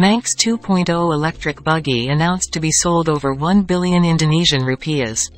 Manx 2.0 electric buggy announced to be sold over 1 billion Indonesian rupiahs.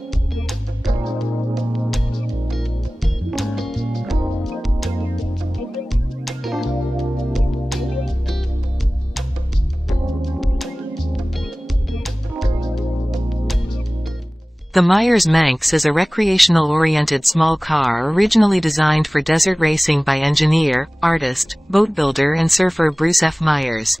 The Meyers Manx is a recreational-oriented small car originally designed for desert racing by engineer, artist, boat builder and surfer Bruce F. Meyers.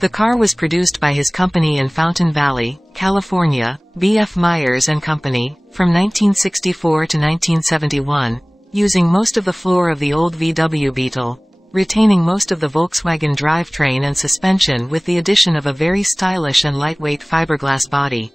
The car was produced by his company in Fountain Valley, California, B.F. Meyers and Company, from 1964 to 1971, using most of the floor of the old VW Beetle, retaining most of the Volkswagen drivetrain and suspension with the addition of a very stylish and lightweight fiberglass body.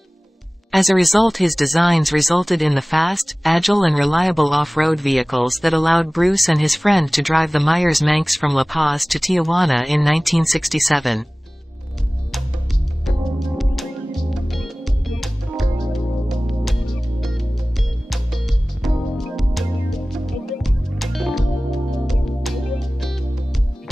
As a result his designs resulted in the fast, agile and reliable off-road vehicles that allowed Bruce and his friend to drive the Meyers Manx from La Paz to Tijuana in 1967.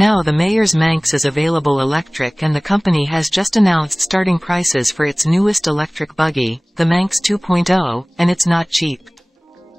Now the Meyers Manx is available electric and the company has just announced starting prices for its newest electric buggy, the Manx 2.0, and it's not cheap.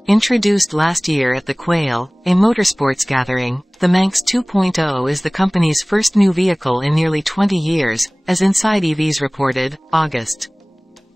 Introduced last year at the Quail, a motorsports gathering, the Manx 2.0 is the company's first new vehicle in nearly 20 years, as Inside EVs reported, August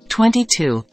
22.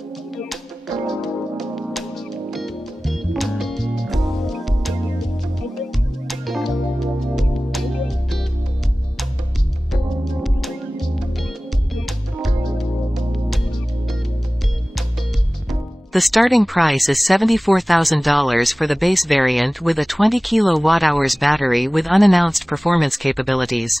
The starting price is $74,000 for the base variant with a 20 kWh battery with unannounced performance capabilities.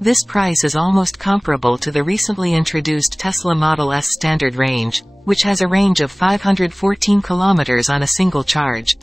This price is almost comparable to the recently introduced Tesla Model S standard range, which has a range of 514 km on a single charge.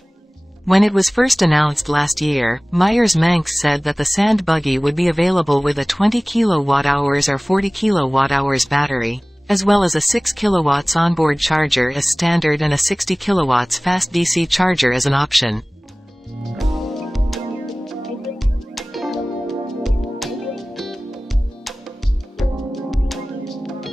When it was first announced last year, Meyers Manx said that the sand buggy would be available with a 20 kWh or 40 kWh battery as well as a 6 kW onboard charger as standard and a 60 kW fast DC charger as an option.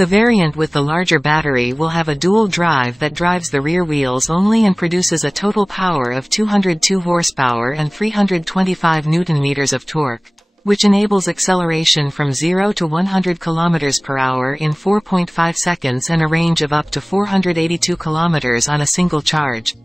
The variant with the larger battery will have a dual drive that drives the rear wheels only and produces a total power of 202 horsepower and 325 newton-meters of torque, which enables acceleration from 0 to 100 km per hour in 4.5 seconds and a range of up to 482 km on a single charge.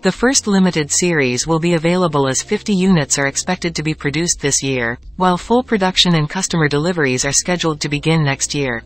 The first limited series will be available as 50 units are expected to be produced this year, while full production and customer deliveries are scheduled to begin next year.